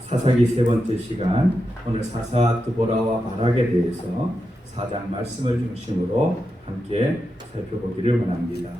사사기 세 번째 시간 오늘 사사 드보라와 바락에 대해서 사장 말씀을 중심으로 함께 살펴보기를 원합니다.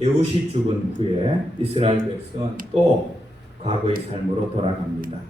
에웃이 죽은 후에 이스라엘 백성은 또 과거의 삶으로 돌아갑니다.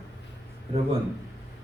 여러분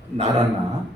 나라나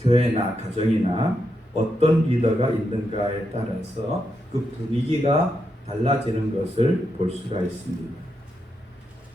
교회나 가정이나 어떤 리더가 있는가에 따라서 그 분위기가 달라지는 것을 볼 수가 있습니다.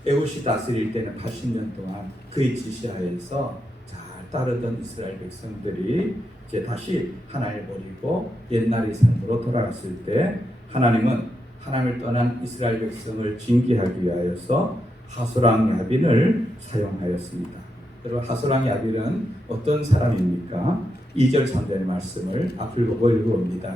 에웃이 다스릴 때는 80년 동안 그의 지시하에서 잘 따르던 이스라엘 백성들이 이제 다시 하나님을 버리고 옛날의 삶으로 돌아갔을 때 하나님은 하나님을 떠난 이스라엘 백성을 징계하기 위하여서 하소랑 야빈을 사용하였습니다. 여러분 하소랑 야빈은 어떤 사람입니까? 2절 3절의 말씀을 앞을 보고 읽어봅니다.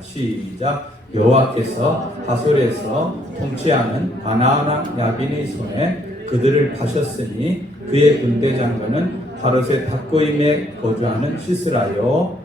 시작 여호와께서 하솔에서 통치하는 바나나 야빈의 손에 그들을 파셨으니 그의 군대 장관은 바롯의 탁고임에 거주하는 시스라요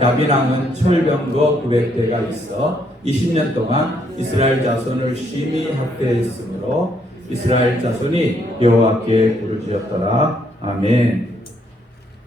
야빈왕은 철병거 900대가 있어 20년 동안 이스라엘 자손을 심히 학대했으므로 이스라엘 자손이 여호와께 부르짖었더라 아멘.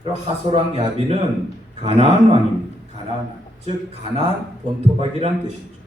그럼 하소랑 야빈은 가나안 왕입니다. 가나안 왕. 즉 가나안 본토박이란 뜻이죠.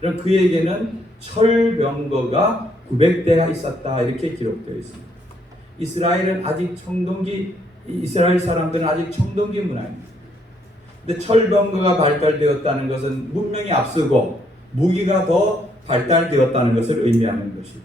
그럼 그에게는 철병거가 900대가 있었다 이렇게 기록되어 있습니다. 이스라엘은 아직 청동기 이스라엘 사람들은 아직 청동기 문화입니다. 근데 철병거가 발달되었다는 것은 문명이 앞서고 무기가 더 발달되었다는 것을 의미하는 것이죠.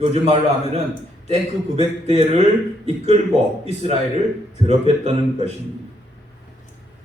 요즘 말로 하면은 탱크 900대를 이끌고 이스라엘을 괴롭혔다는 것입니다.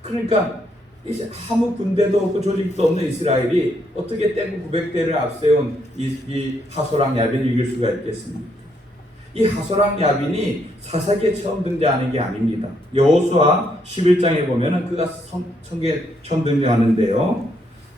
그러니까 이제 아무 군대도 없고 조직도 없는 이스라엘이 어떻게 탱크 900대를 앞세운 이, 이 하소랑 야빈을 이길 수가 있겠습니까? 이 하소랑 야빈이 사사기에 처음 등장하는 게 아닙니다. 여호수아 11장에 보면은 그가 성, 성경에 처음 등장하는데요.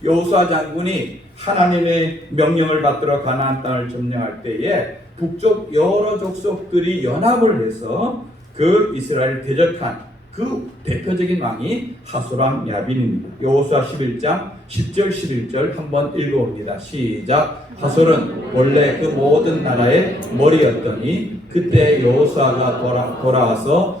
여호수아 장군이 하나님의 명령을 받들어 가나안 땅을 점령할 때에 북쪽 여러 족속들이 연합을 해서 그 이스라엘을 대적한 그 대표적인 왕이 하소람 야빈입니다. 여호수아 11장 10절 11절 한번 읽어봅니다. 시작. 하솔은 원래 그 모든 나라의 머리였더니 그때 여호수아가 돌아, 돌아와서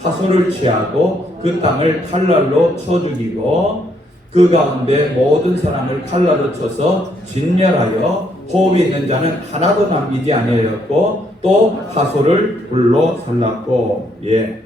하솔을 취하고 그 땅을 칼날로 쳐 죽이고 그 가운데 모든 사람을 칼날로 쳐서 진멸하여 호흡이 있는 자는 하나도 남기지 아니하였고 또 하솔을 불로 살랐고 예.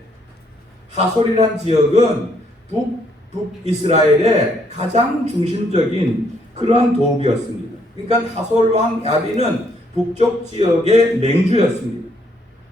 하솔이란 지역은 북, 북이스라엘의 가장 중심적인 그러한 도읍이었습니다. 그러니까 하솔 왕 야비는 북쪽 지역의 맹주였습니다.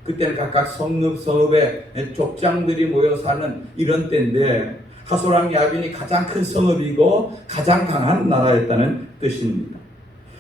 그때는 각각 성읍, 성읍에 족장들이 모여 사는 이런 때인데 하솔왕 야빈이 가장 큰 성읍이고 가장 강한 나라였다는 뜻입니다.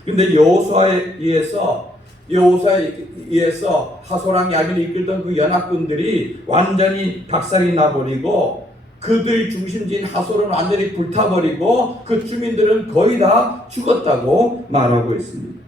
근데 여호수아에 의해서 의해서 하솔왕 야빈이 이끌던 그 연합군들이 완전히 박살이 나버리고 그들 중심지인 하솔은 완전히 불타버리고 그 주민들은 거의 다 죽었다고 말하고 있습니다.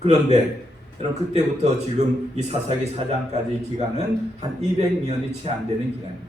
그런데 여러분 그때부터 지금 이 사사기 4장까지 기간은 한 200년이 채 안 되는 기간입니다.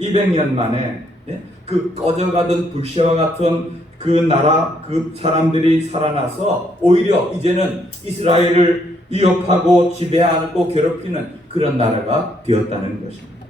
200년 만에 예? 그 꺼져가던 불씨와 같은 그 나라 그 사람들이 살아나서 오히려 이제는 이스라엘을 위협하고 지배하고 괴롭히는 그런 나라가 되었다는 것입니다.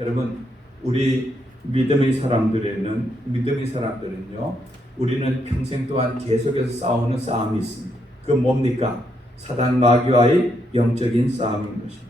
여러분 우리 믿음의 사람들에는 믿음의 사람들은요 우리는 평생 동안 계속해서 싸우는 싸움이 있습니다. 그 뭡니까? 사단 마귀와의 영적인 싸움인 것입니다.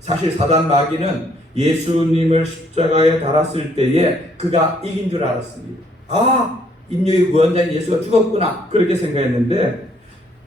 사실 사단 마귀는 예수님을 십자가에 달았을 때에 그가 이긴 줄 알았습니다. 아, 인류의 구원자인 예수가 죽었구나. 그렇게 생각했는데,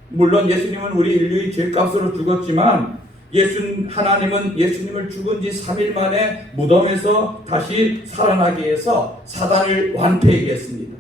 물론 예수님은 우리 인류의 죄값으로 죽었지만, 예수, 하나님은 예수님을 죽은 지 3일 만에 무덤에서 다시 살아나게 해서 사단을 완패하게 했습니다.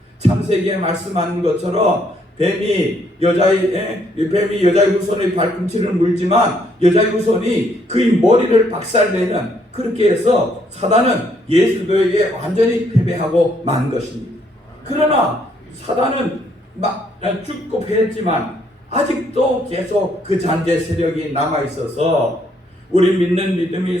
창세기에 말씀한 것처럼 뱀이 여자의 에? 뱀이 여자의 후손의 발꿈치를 물지만 여자의 후손이 그의 머리를 박살내는 그렇게 해서 사단은 예수도에게 완전히 패배하고 만 것입니다. 그러나 사단은 막 죽고 패했지만 아직도 계속 그 잔재 세력이 남아 있어서 우리 믿는 믿음의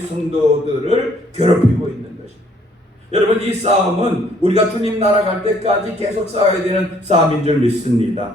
성도들을 괴롭히고 있는 것입니다. 여러분 이 싸움은 우리가 주님 나라 갈 때까지 계속 싸워야 되는 싸움인 줄 믿습니다.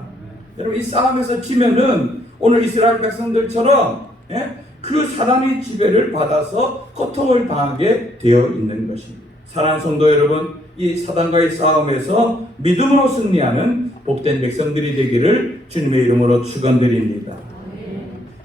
여러분 이 싸움에서 지면은 오늘 이스라엘 백성들처럼 예? 그 사단의 지배를 받아서 고통을 당하게 되어 있는 것입니다. 사랑하는 성도 여러분, 이 사단과의 싸움에서 믿음으로 승리하는 복된 백성들이 되기를 주님의 이름으로 축원드립니다.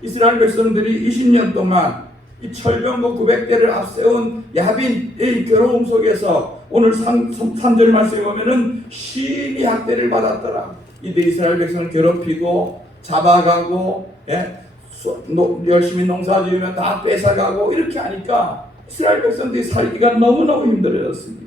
이스라엘 백성들이 20년 동안 이 철병거 900대를 앞세운 야빈의 괴로움 속에서 오늘 3, 3절 말씀에 보면은 심히 학대를 받았더라. 이들 이스라엘 백성을 괴롭히고 잡아가고 예? 수- 노- 열심히 농사 지으면 다 뺏어가고 이렇게 하니까 이스라엘 백성들이 살기가 너무너무 힘들어졌습니다.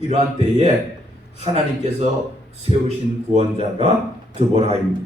이러한 때에 하나님께서 세우신 구원자가 드보라입니다.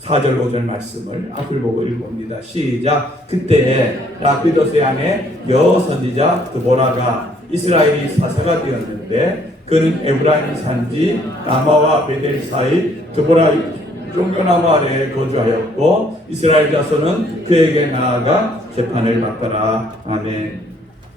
4절 5절 말씀을 앞을 보고 읽어봅니다. 시작. 그때 라피도스 안에 여선지자 드보라가 이스라엘이 사사가 되었는데 그는 에브라임 산지 라마와 베델 사이 드보라 종교나무 아래에 거주하였고 이스라엘 자손은 그에게 나아가 재판을 받더라. 아멘.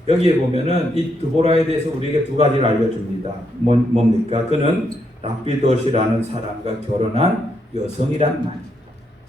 여기에 보면은 이 드보라에 대해서 우리에게 두 가지를 알려줍니다. 뭐, 뭡니까? 그는 랍비도시라는 사람과 결혼한 여성이란 말.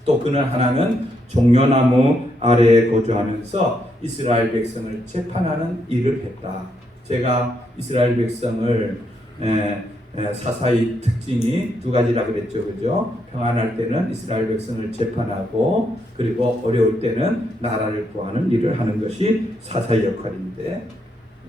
또 그는 하나는 종려나무 아래에 거주하면서 이스라엘 백성을 재판하는 일을 했다. 제가 이스라엘 백성을 에, 에, 사사의 특징이 두 가지라 그랬죠, 그죠? 평안할 때는 이스라엘 백성을 재판하고 그리고 어려울 때는 나라를 구하는 일을 하는 것이 사사의 역할인데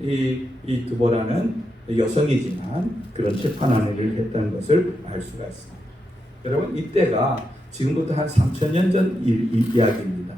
이, 이 드보라는 여성이지만 그런 재판하는 일을 했다는 것을 알 수가 있습니다. 여러분 이때가 지금부터 한 3천 년전 이야기입니다.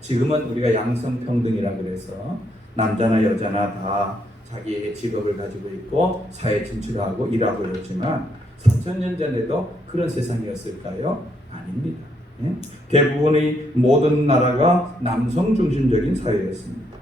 지금은 우리가 양성평등이라 그래서 남자나 여자나 다 자기의 직업을 가지고 있고 사회 진출하고 일하고 이렇지만 3천 년 전에도 그런 세상이었을까요? 아닙니다. 예? 대부분의 모든 나라가 남성 중심적인 사회였습니다.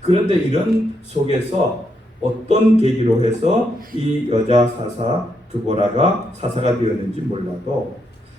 그런데 이런 속에서 어떤 계기로 해서 이 여자 사사 두보라가 사사가 되었는지 몰라도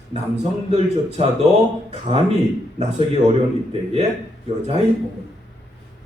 남성들조차도 감히 나서기 어려운 이때에 여자의 몸을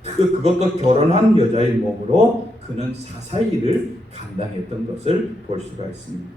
그, 그것도 결혼한 여자의 몸으로 그는 사사의 일을 감당했던 것을 볼 수가 있습니다.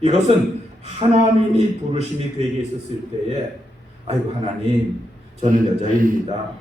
이것은 하나님이 부르심이 그에게 있었을 때에 아이고 하나님 저는 여자입니다.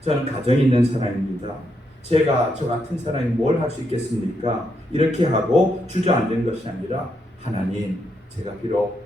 저는 가정이 있는 사람입니다. 제가 저 같은 사람이 뭘 할 수 있겠습니까? 이렇게 하고 주저앉은 것이 아니라 하나님 제가 비록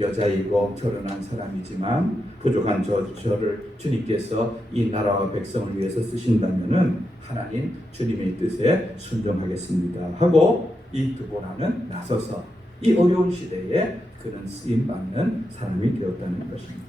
여자이고 결혼한 사람이지만 부족한 저, 저를 주님께서 이 나라와 백성을 위해서 쓰신다면은 하나님 주님의 뜻에 순종하겠습니다 하고 이 드보라는 나서서 이 어려운 시대에 그는 쓰임 받는 사람이 되었다는 것입니다.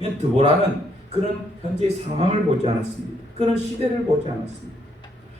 이 드보라는 그런 현재 상황을 보지 않았습니다. 그런 시대를 보지 않았습니다.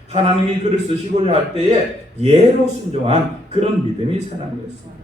하나님이 그를 쓰시고자 할 때에 예로 순종한 그런 믿음이 사람이었습니다.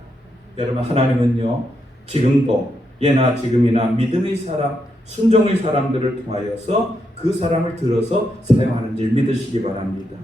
여러분 하나님은요 지금도 예나 지금이나 믿음의 사람 순종의 사람들을 통하여서 그 사람을 들어서 사용하는 줄 믿으시기 바랍니다.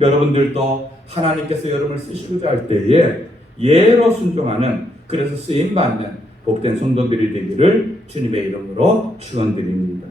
여러분들도 하나님께서 여러분을 쓰시고자 할 때에 예로 순종하는 그래서 쓰임 받는 복된 성도들이 되기를 주님의 이름으로 축원드립니다.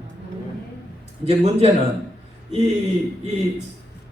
이제 문제는 이, 이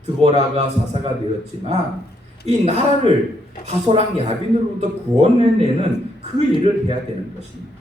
드보라가 사사가 되었지만 이 나라를 하소랑 야빈으로부터 구원해내는 그 일을 해야 되는 것입니다.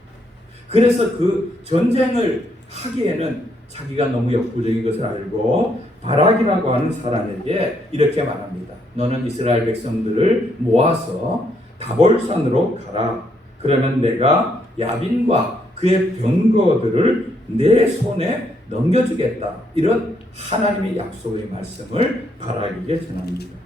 그래서 그 전쟁을 하기에는 자기가 너무 역부족인 것을 알고 바락이라고 하는 사람에게 이렇게 말합니다. 너는 이스라엘 백성들을 모아서 다볼산으로 가라. 그러면 내가 야빈과 그의 병거들을 내 손에 넘겨주겠다. 이런 하나님의 약속의 말씀을 바락에게 전합니다.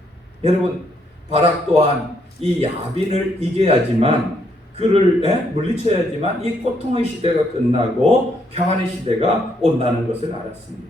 여러분, 바락 또한 이 야빈을 이겨야지만 그를 에? 물리쳐야지만 이 고통의 시대가 끝나고 평안의 시대가 온다는 것을 알았습니다.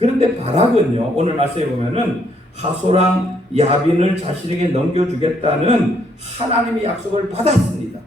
그런데 바락은요 오늘 말씀에 보면은 하소랑 야빈을 자신에게 넘겨주겠다는 하나님의 약속을 받았습니다.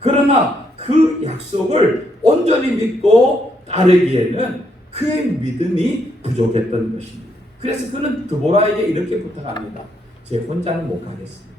그러나 그 약속을 온전히 믿고 따르기에는 그의 믿음이 부족했던 것입니다. 그래서 그는 드보라에게 이렇게 부탁합니다. 제 혼자는 못 가겠습니다.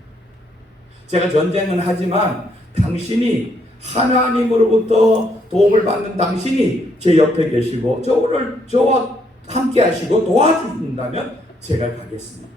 제가 전쟁은 하지만 당신이 하나님으로부터 도움을 받는 당신이 제 옆에 계시고 저를 저와 함께 하시고 도와주신다면 제가 가겠습니다.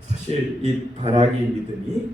사실 이 바라기 믿음이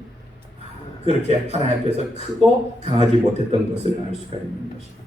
그렇게 하나님 앞에서 크고 강하지 못했던 것을 알 수가 있는 것입니다.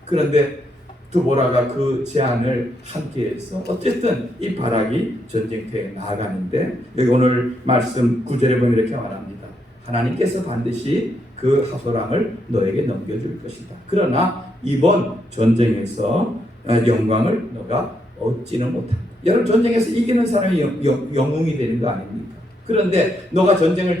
그런데 두보라가 그 제안을 함께해서 어쨌든 이 바락이 전쟁터에 나아가는데 여기 오늘 말씀 구절에 보면 이렇게 말합니다. 하나님께서 반드시 그 하소랑을 너에게 넘겨줄 것이다. 그러나 이번 전쟁에서 어, 영광을 너가 얻지는 못한다. 여러분 전쟁에서 이기는 사람이 영, 영, 영웅이 되는 거 아닙니까? 그런데 너가 전쟁을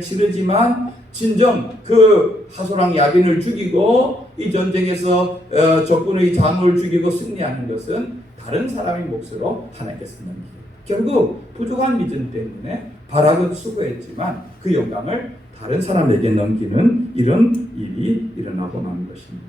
치르지만 진정 그 하소랑 야빈을 죽이고 이 전쟁에서 어, 적군의 장을 죽이고 승리하는 것은 다른 사람의 몫으로 하나님께서 넘기고 결국 부족한 믿음 때문에 바락은 수고했지만 그 영광을 다른 사람에게 넘기는 이런 일이 일어나고 만 것입니다.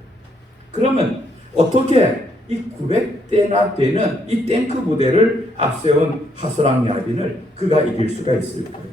그러면 어떻게 이 900대나 되는 이 탱크 부대를 앞세운 하소랑 야빈을 그가 이길 수가 있을까요?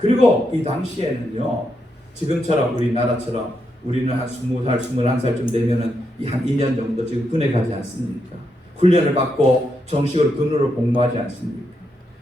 그리고 이 당시에는요, 지금처럼 우리나라처럼 우리는 한 20살, 21살쯤 되면은 이한 2년 정도 지금 군에 가지 않습니까? 훈련을 받고 정식으로 군으로 복무하지 않습니까?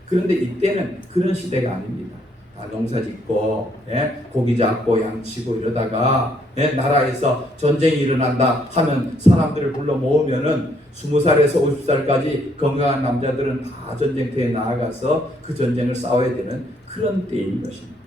그런데 이때는 그런 시대가 아닙니다. 아, 농사 짓고, 예? 고기 잡고, 양치고 이러다가, 예? 나라에서 전쟁이 일어난다 하면 사람들을 불러 모으면은 20살에서 50살까지 건강한 남자들은 다 전쟁터에 나아가서 그 전쟁을 싸워야 되는 그런 때인 것입니다.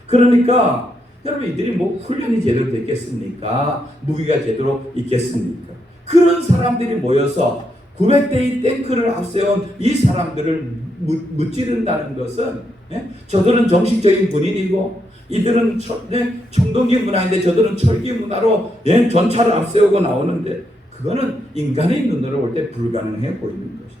그러니까 여러분 이들이 뭐 훈련이 제대로 됐겠습니까? 무기가 제대로 있겠습니까? 그런 사람들이 모여서 900대의 탱크를 앞세운 이 사람들을 무, 무찌른다는 것은 예? 저들은 정식적인 군인이고 이들은 철, 예? 청동기 문화인데 저들은 철기 문화로 예? 전차를 앞세우고 나오는데 그거는 인간의 눈으로 볼 때 불가능해 보이는 것이죠.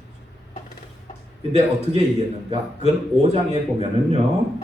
근데 어떻게 이겼는가? 그건 5장에 보면은요.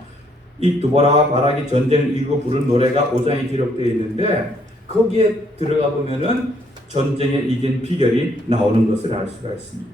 이 두보라와 바락이 전쟁을 이기고 부른 노래가 5장에 기록되어 있는데 거기에 들어가 보면은 전쟁에 이긴 비결이 나오는 것을 알 수가 있습니다.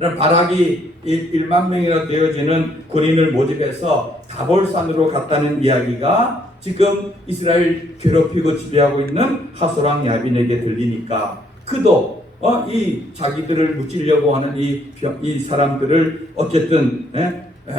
바락이 1만 명이나 되어지는 군인을 모집해서 다볼산으로 갔다는 이야기가 지금 이스라엘 괴롭히고 지배하고 있는 하소랑 야빈에게 들리니까 그도 어, 이 자기들을 무찌려고 하는 이, 병- 이 사람들을 어쨌든 예? 예,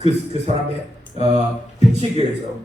그, 그 사람의 어, 해치기 위해서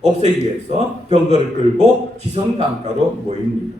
없애기 위해서 병거를 끌고 기선강가로 모입니다.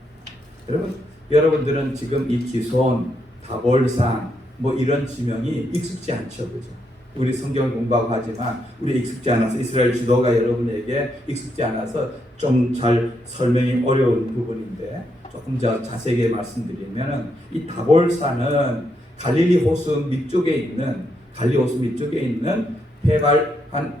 여러분, 여러분들은 지금 이 기손, 다볼산 뭐 이런 지명이 익숙지 않죠, 그죠? 우리 성경을 공부하고 하지만 우리 익숙지 않아서 이스라엘 지도가 여러분에게 익숙지 않아서 좀 잘 설명이 어려운 부분인데 조금 더 자세하게 말씀드리면은 이 다볼산은 갈릴리 호수 밑쪽에 있는 갈릴리 호수 밑쪽에 있는 해발 한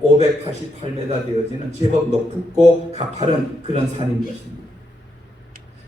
588m 되어지는 제법 높고 가파른 그런 산인 것입니다.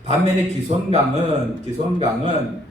반면에 기손강은 기손강은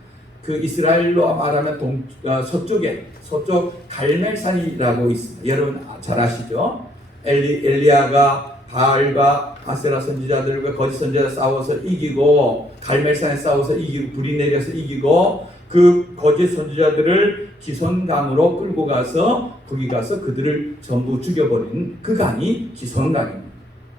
그 이스라엘로 말하면 동 어, 서쪽에 서쪽 갈멜산이라고 있습니다. 여러분 잘 아시죠? 엘리 엘리야가 바알과 아세라 선지자들과 거짓 선지자 싸워서 이기고 갈멜산에 싸워서 이기고 불이 내려서 이기고 그 거짓 선지자들을 기손강으로 끌고 가서 거기 가서 그들을 전부 죽여버린 그 강이 기손강입니다.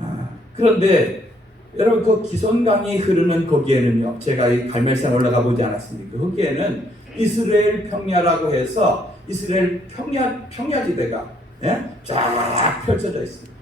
아, 그런데 여러분 그 기손강이 흐르는 거기에는요 제가 이 갈멜산 올라가 보지 않았습니까? 거기에는 이스라엘 평야라고 해서 이스라엘 평야 평야지대가 예? 쫙 펼쳐져 있습니다.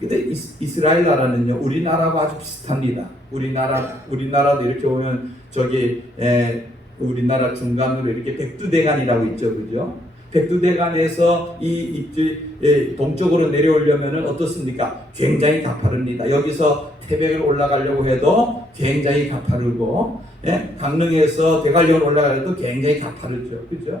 근데 이스, 이스라엘 나라는요 우리나라와 아주 비슷합니다. 우리나라 우리나라도 이렇게 보면 저기 에, 우리나라 중간으로 이렇게 백두대간이라고 있죠, 그죠? 백두대간에서 이 입지 예, 동쪽으로 내려오려면은 어떻습니까? 굉장히 가파릅니다. 여기서 태백으로 올라가려고 해도 굉장히 가파르고, 예? 강릉에서 대관령으로 올라가려도 굉장히 가파르죠, 그죠?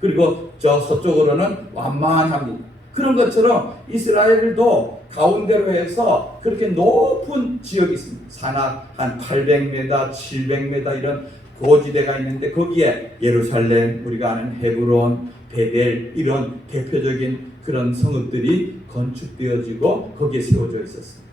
그리고 저 서쪽으로는 완만합니다. 그런 것처럼 이스라엘도 가운데로 해서 그렇게 높은 지역이 있습니다. 산악 한 800m, 700m 이런 고지대가 있는데 거기에 예루살렘, 우리가 아는 헤브론, 베델 이런 대표적인 그런 성읍들이 건축되어지고 거기에 세워져 있었습니다.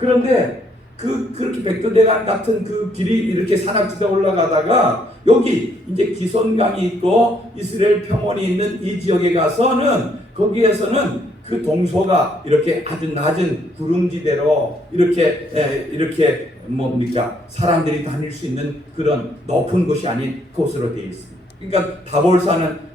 그런데 그 그렇게 백두대간 같은 그 길이 이렇게 산악지대 올라가다가 여기 이제 기손강이 있고 이스라엘 평원이 있는 이 지역에 가서는 거기에서는 그 동서가 이렇게 아주 낮은 구릉지대로 이렇게 에, 이렇게 뭡니까 사람들이 다닐 수 있는 그런 높은 곳이 아닌 곳으로 되어 있습니다. 그러니까 다볼산은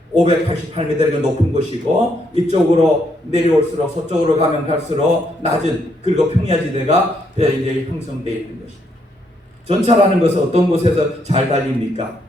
588m가 높은 곳이고 이쪽으로 내려올수록 서쪽으로 가면 갈수록 낮은 그리고 평야지대가 이제 형성되어 있는 것입니다. 전차라는 것은 어떤 곳에서 잘 달립니까?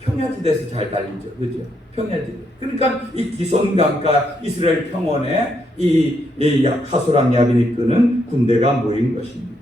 평야지대에서 잘 달리죠. 그죠? 평야지대. 그러니까 이 기손강과 이스라엘 평원에 이, 이 하소랑 야빈이 이끄는 군대가 모인 것입니다.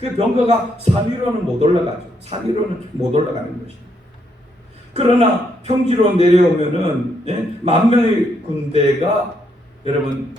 그 병거가 산 위로는 못 올라가죠. 산 위로는 못 올라가는 것입니다. 그러나 평지로 내려오면은 예? 만 명의 군대가 여러분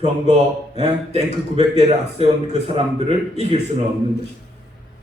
병거 예? 탱크 900대를 앞세운 그 사람들을 이길 수는 없는 것입니다.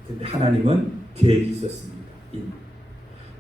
근데 하나님은 계획이 있었습니다.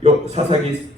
이요 사사기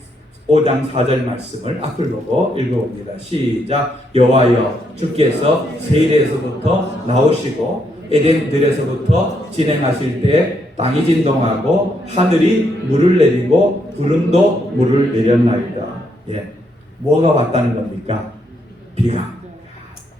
5장 4절 말씀을 앞을 보고 읽어봅니다. 시작. 여호와여 주께서 세일에서부터 나오시고 에덴 들에서부터 진행하실 때 땅이 진동하고 하늘이 물을 내리고 구름도 물을 내렸나이다. 예. 뭐가 왔다는 겁니까? 비가.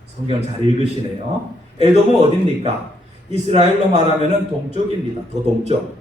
성경 잘 읽으시네요. 에돔은 어딥니까? 이스라엘로 말하면은 동쪽입니다. 더 동쪽.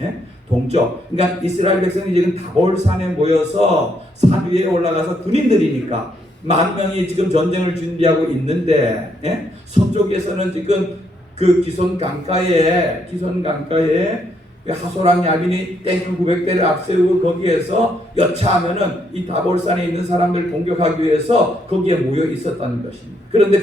예? 동쪽. 그러니까 이스라엘 백성이 지금 다볼산에 모여서 산 위에 올라가서 군인들이니까 만 명이 지금 전쟁을 준비하고 있는데 예? 서쪽에서는 지금 그 기손 강가에 기손 강가에 그 하소랑 야빈이 탱크 900대를 앞세우고 거기에서 여차하면은 이 다볼산에 있는 사람들 공격하기 위해서 거기에 모여 있었다는 것입니다. 그런데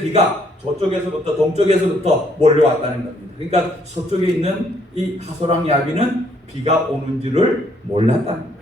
비가 저쪽에서부터 동쪽에서부터 몰려왔다는 겁니다. 그러니까 서쪽에 있는 이 하소랑 야빈은 비가 오는 줄을 몰랐다는 거예요.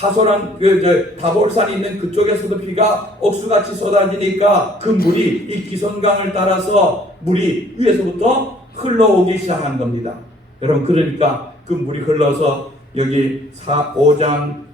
하소란 그저 다볼산이 있는 그쪽에서도 비가 억수같이 쏟아지니까 그 물이 이 기선강을 따라서 물이 위에서부터 흘러오기 시작한 겁니다. 여러분 그러니까 그 물이 흘러서 여기 4, 5장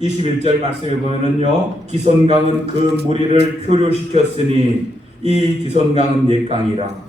21절 말씀에 보면은요 기선강은 그 무리를 표류시켰으니 이 기선강은 옛 강이라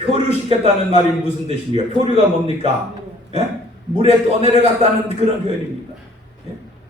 표류시켰다는 말이 무슨 뜻입니까? 표류가 뭡니까? 예? 물에 떠내려갔다는 그런 표현입니다.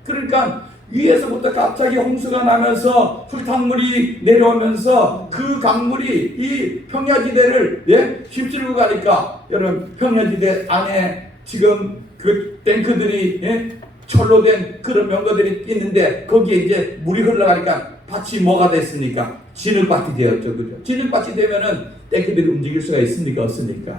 예? 그러니까 위에서부터 갑자기 홍수가 나면서 흙탕물이 내려오면서 그 강물이 이 평야지대를 예? 휩쓸고 가니까 여러분 평야지대 안에 지금 그 탱크들이 예? 철로 된 그런 명거들이 있는데 거기에 이제 물이 흘러가니까 밭이 뭐가 됐습니까? 진흙밭이 되었죠. 그죠? 진흙밭이 되면은 탱크들이 움직일 수가 있습니까? 없습니까?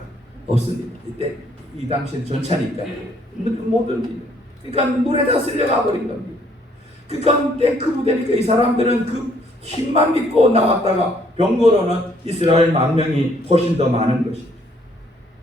없습니다. 이때 이 당시엔 전차니까 못 움직여. 그러니까 물에 다 쓸려가 버린 겁니다. 그러니까 탱크 부대니까 이 사람들은 그 힘만 믿고 나왔다가 병거로는 이스라엘 만 명이 훨씬 더 많은 것입니다.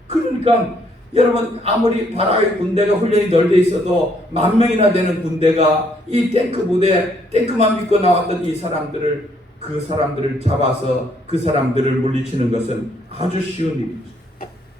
그러니까 여러분 아무리 바라의 군대가 훈련이 덜 돼 있어도 만 명이나 되는 군대가 이 탱크 부대 탱크만 믿고 나왔던 이 사람들을 그 사람들을 잡아서 그 사람들을 물리치는 것은 아주 쉬운 일이죠.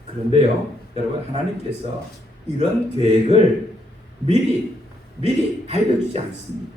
그런데요, 여러분 하나님께서 이런 계획을 미리 미리 알려주지 않습니다.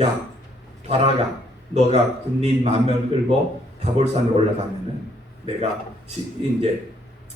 야, 바라가 너가 군인 만 명을 끌고 다볼산을 올라가면은 내가 지- 이제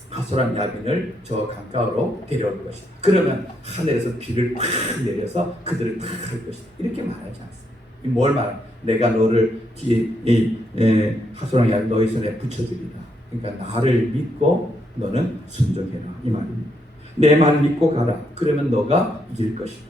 하소란 야빈을 저 강가로 데려올 것이다. 그러면 하늘에서 비를 팍 내려서 그들을 팍 할 것이다. 이렇게 말하지 않습니다. 이뭘 말? 내가 너를 기, 이, 에, 하소란 야빈 너희 손에 붙여주리라. 그러니까 나를 믿고 너는 순종해라 이 말입니다. 내 말을 믿고 가라. 그러면 너가 이길 것이다.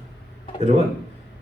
여러분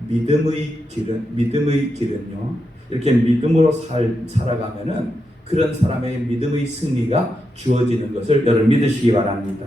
믿음의 길은 믿음의 길은요 이렇게 믿음으로 살, 살아가면은 그런 사람의 믿음의 승리가 주어지는 것을 여러분 믿으시기 바랍니다.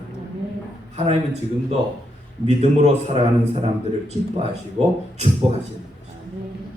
하나님은 지금도 믿음으로 살아가는 사람들을 기뻐하시고 축복하시는 것입니다.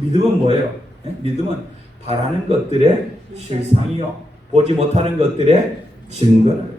믿음은 뭐예요? 예? 믿음은 바라는 것들의 실상이요 보지 못하는 것들의 증거라.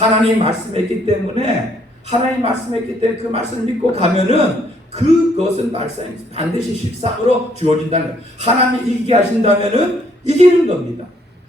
하나님 말씀했기 때문에 하나님 말씀했기 때문에 그 말씀을 믿고 가면은 그것은 말씀 반드시 실상으로 주어진다는. 하나님이 이기게 하신다면은 이기는 겁니다.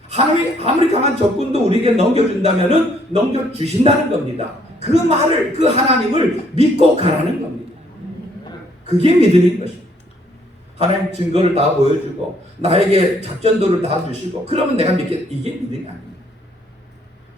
하나님이 아무리 강한 적군도 우리에게 넘겨준다면은 넘겨주신다는 겁니다. 그 말을 그 하나님을 믿고 가라는 겁니다. 그게 믿음인 것입니다. 하나님 증거를 다 보여주고 나에게 작전도를 다 주시고 그러면 내가 믿게 이게 믿음이 아닙니다.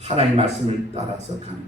하나님 말씀을 따라서 가는.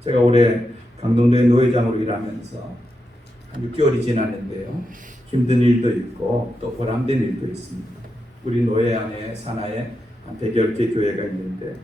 제가 올해 강동도의 노회장으로 일하면서 한 6개월이 지났는데요. 힘든 일도 있고 또 보람된 일도 있습니다. 우리 노회 안에 산하에 한 100여 개 교회가 있는데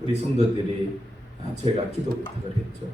우리 성도들이 아, 제가 기도 부탁을 했죠.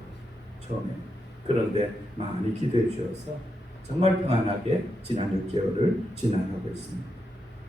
처음에. 그런데 많이 기도해 주셔서 정말 평안하게 지난 6개월을 지나가고 있습니다.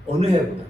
어느 해보다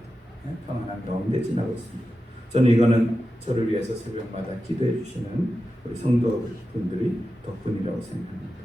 예, 평안한 가운데 지나고 있습니다. 저는 이거는 저를 위해서 새벽마다 기도해 주시는 우리 성도분들이 덕분이라고 생각합니다.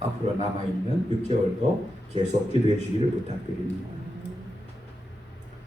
앞으로 남아있는 6개월도 계속 기도해 주기를 부탁드립니다.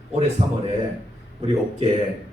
올해 3월에 우리 옥계에,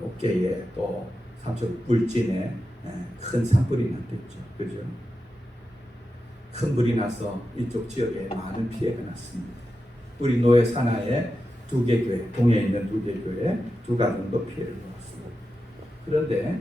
옥계에 또 삼척 물진에 예, 큰 산불이 났겠죠. 그죠? 큰 불이 나서 이쪽 지역에 많은 피해가 났습니다. 우리 노예 산하에 두 개 교회, 동해에 있는 두 개 교회 두 가정도 피해를. 그런데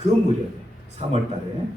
그 무렵에 3월 달에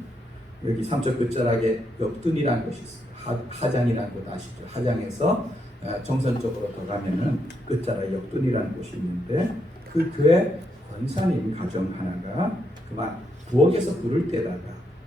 여기 삼척 끝자락에 옆둔이라는 곳이 있습니다. 하, 하장이라는 곳 아시죠? 하장에서 어, 정선 쪽으로 더 가면은 끝자락에 옆둔이라는 곳이 있는데 그 교회 권사님 가정 하나가 그만 부엌에서 불을 떼다가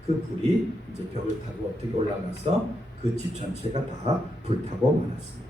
그 불이 이제 벽을 타고 어떻게 올라가서 그 집 전체가 다 불타고 말았습니다.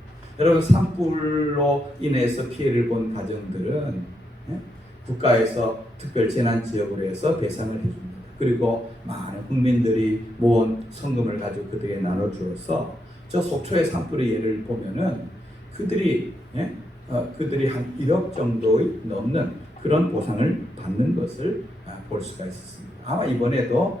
여러분 산불로 인해서 피해를 본 가정들은 예? 국가에서 특별 재난 지역으로 해서 배상을 해줍니다. 그리고 많은 국민들이 모은 성금을 가지고 그들에게 나눠주어서 저 속초의 산불의 예를 보면은 그들이 예? 어, 그들이 한 1억 정도의 넘는 그런 보상을 받는 것을 아, 볼 수가 있었습니다. 아마 이번에도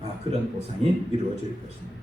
아, 그런 보상이 이루어질 것입니다.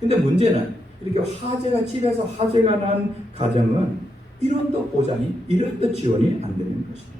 근데 문제는 이렇게 화재가 집에서 화재가 난 가정은 1원도 보장이 1원도 지원이 안 되는 것입니다.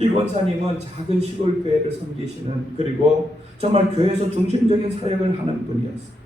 이 권사님은 작은 시골 교회를 섬기시는 그리고 정말 교회에서 중심적인 사역을 하는 분이었습니다.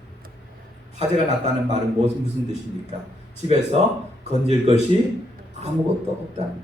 화재가 났다는 말은 무슨 무슨 뜻입니까? 집에서 건질 것이 아무것도 거죠. 다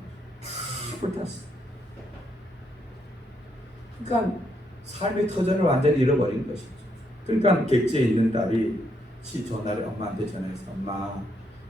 불탔어요. 그러니까 삶의 터전을 완전히 잃어버린 것이죠. 그러니까 객지에 있는 딸이 시 전화를 엄마한테 전해서 엄마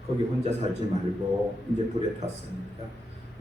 거기 혼자 살지 말고 이제 불에 탔으니까 엄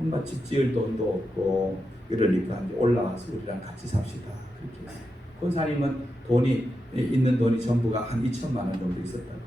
마집 지을 돈도 없고 이러니까 이제 올라와서 우리랑 같이 삽시다 그렇게. 권사님은 돈이 있는 돈이 전부가 한 2천만 원 정도 있었다고.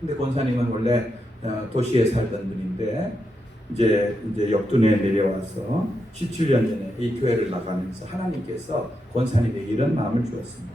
근데 권사님은 원래 어, 도시에 살던 분인데 이제 이제 역둔에 내려와서 17년 전에 이 교회를 나가면서 하나님께서 권사님에게 이런 마음을 주었습니다.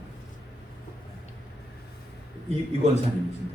이, 이 권사님이신데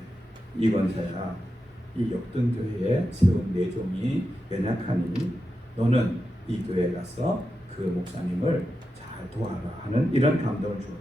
이 권사야 이 역둔 교회에 세운 내 종이 연약하니 너는 이 교회에 가서 그 목사님을 잘 도와라 하는 이런 감동을 합니다.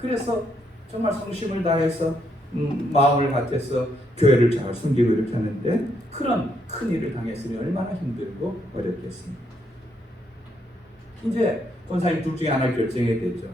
그래서 정말 성심을 다해서 음, 마음을 같아서 교회를 잘 섬기고 이렇게 하는데 그런 큰 일을 당했으니 얼마나 힘들고 어렵겠습니까? 이제 권사님 둘 중에 하나를 결정해야 되죠.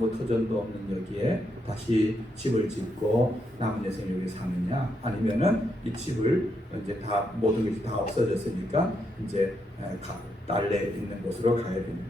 아무 터전도 없는 여기에 다시 집을 짓고 남은 여생을 여기 사느냐 아니면은 이 집을 이제 다 모든 것이 다 없어졌으니까 이제 가, 딸내 있는 곳으로 가야 됩니다.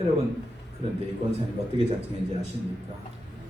여러분 그런데 이 권사님 어떻게 작정했는지 아십니까?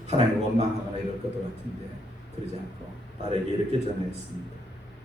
하나님을 원망하거나 이럴 것도 같은데 그러지 않고 딸에게 이렇게 전했습니다.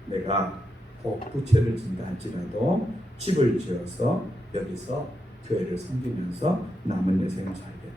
내가 혹 부채를 진다 할지라도 집을 지어서 여기서 교회를 섬기면서 남은 여생을 살겠다.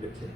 이렇게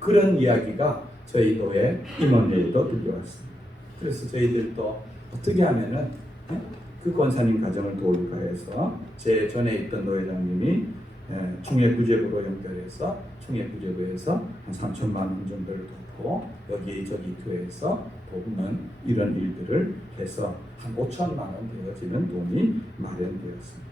그런 이야기가 저희 교회 임원회에도 들려왔습니다. 그래서 저희들도 어떻게 하면은 예? 그 권사님 가정을 도울까 해서 제 전에 있던 노회장님이 예, 총회부재부로 연결해서 총회부재부에서 한 3천만 원 정도를 돕고 여기 저기 교회에서 돕는 이런 일들을 해서 한 5천만 원 되어지는 돈이 마련되었습니다.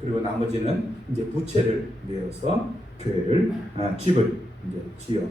그리고 나머지는 이제 부채를 내어서 교회를 아, 집을 이제 지어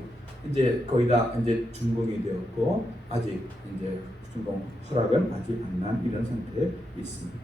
이제 거의 다 이제 준공이 되었고 아직 이제 준공 허락은 아직 안 난 이런 상태에 있습니다.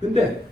근데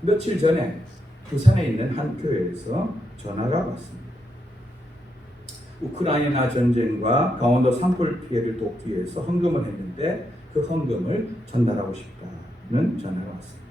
며칠 전에 부산에 있는 한 교회에서 전화가 왔습니다. 우크라이나 전쟁과 강원도 산불 피해를 돕기 위해서 헌금을 했는데 그 헌금을 전달하고 싶다는 전화가 왔습니다.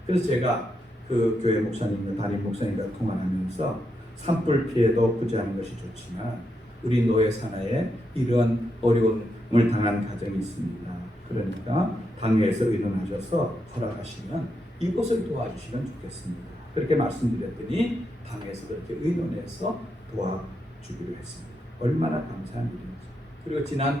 그래서 제가 그 교회 목사님과 담임 목사님과 통화하면서 산불 피해도 구제하는 것이 좋지만 우리 노예 산하에 이런 어려움을 당한 가정이 있습니다. 그러니까 당회에서 의논하셔서 허락하시면 이곳을 도와주시면 좋겠습니다. 그렇게 말씀드렸더니 당에서 그렇게 의논해서 도와주기로 했습니다. 얼마나 감사한 일인지. 그리고 지난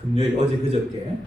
금요일 어제 그저께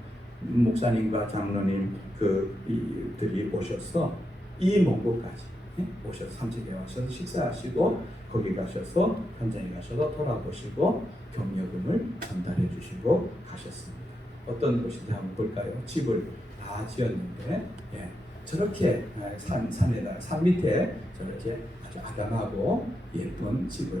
목사님과 장로님 그들이 오셔서 이 먼 곳까지 예? 오셔서 삼척에 와셔서 식사하시고 거기 가셔서 현장에 가셔서 돌아보시고 경력금을 전달해 주시고 가셨습니다. 어떤 곳인지 한번 볼까요? 집을 다 지었는데 예, 저렇게 예, 산 산에다 산 밑에 저렇게 아주 아담하고 예쁜 집을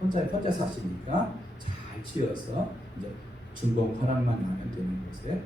혼자 혼자 사시니까 잘 지어서 이제 준공 허락만 나면 되는 곳에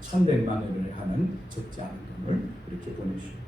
천백만 원을 하는 적지 않은 돈을 이렇게 보내주셨죠.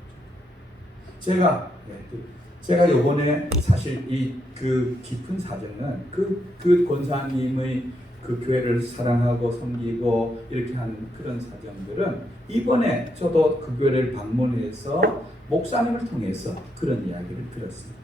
제가 예, 그 제가 요번에 사실 이 그 깊은 사정은 그, 그 권사님의 그 교회를 사랑하고 섬기고 이렇게 하는 그런 사정들은 이번에 저도 그 교회를 방문해서 목사님을 통해서 그런 이야기를 들었습니다.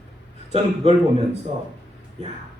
저는 그걸 보면서 야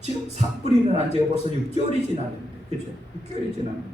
지금 산불이 일어난 지가 벌써 6개월이 지났는데 그죠? 6개월이 지났는데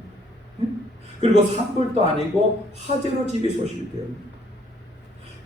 응? 그리고 산불도 아니고 화재로 집이 소실되었는데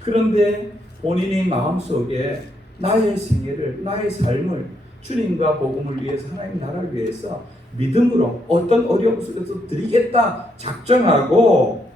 그런데 본인이 마음속에 나의 생애를 나의 삶을 주님과 복음을 위해서 하나님 나라를 위해서 믿음으로 어떤 어려움 속에서 드리겠다 작정하고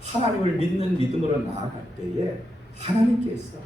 하나님을 믿는 믿음으로 나아갈 때에 하나님께서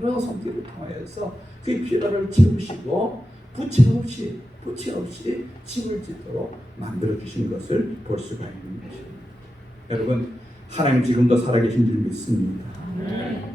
여러 손길을 통해서 그 필요를 채우시고 부채 없이 부채 없이 집을 짓도록 만들어 주신 것을 볼 수가 있는 것입니다. 여러분 하나님 지금도 살아계신 줄 믿습니다.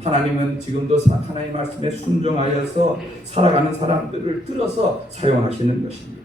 하나님은 지금도 사- 하나님 말씀에 순종하여서 살아가는 사람들을 들어서 사용하시는 것입니다.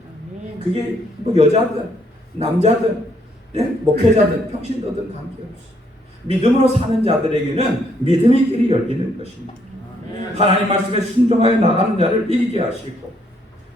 그게 뭐 여자든 남자든 예? 목회자든 평신도든 관계없이 믿음으로 사는 자들에게는 믿음의 길이 열리는 것입니다. 하나님 말씀에 순종하여 나가는 자를 이기게 하시고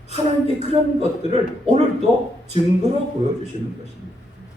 하나님께 그런 것들을 오늘도 증거로 보여주시는 것입니다.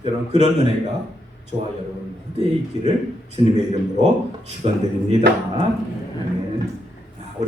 여러분 그런 은혜가 저와 여러분 모두에 있기를 주님의 이름으로 축원드립니다. 아멘.